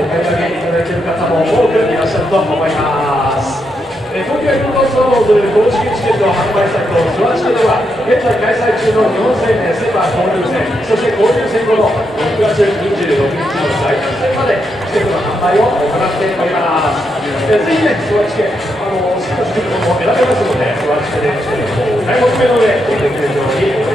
お買い上げいただいている方も多くいらっしゃると思います。え、東京ヤクルトスワローズ公式チケット販売したと諏訪地区では、現在開催中の日本生命スーパー交流戦、そして交流戦後の6月26日の大学戦まで、チケットの販売を行っております。え、ぜひね、諏訪地区、あの好きなチケットも選べますので、スワチケでチケットをお買い求めの上、ごできるようにお願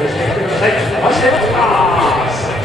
いします。はい、お待ちしております。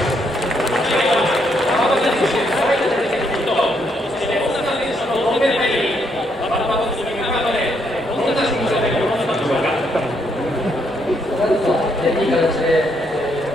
いい形で、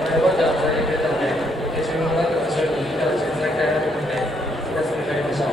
前バッターを与えてくれたので、自分の中で勝利にいい形でつなぎたいなと思って、休みになりました。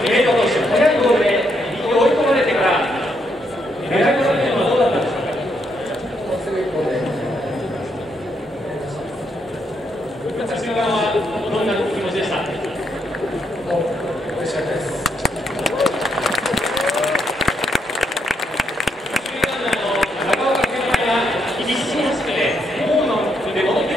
メイト投手、早いボールで追い込まれてから、狙いの側は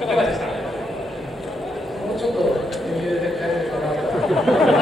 もうちょっと余裕で帰れるかなと。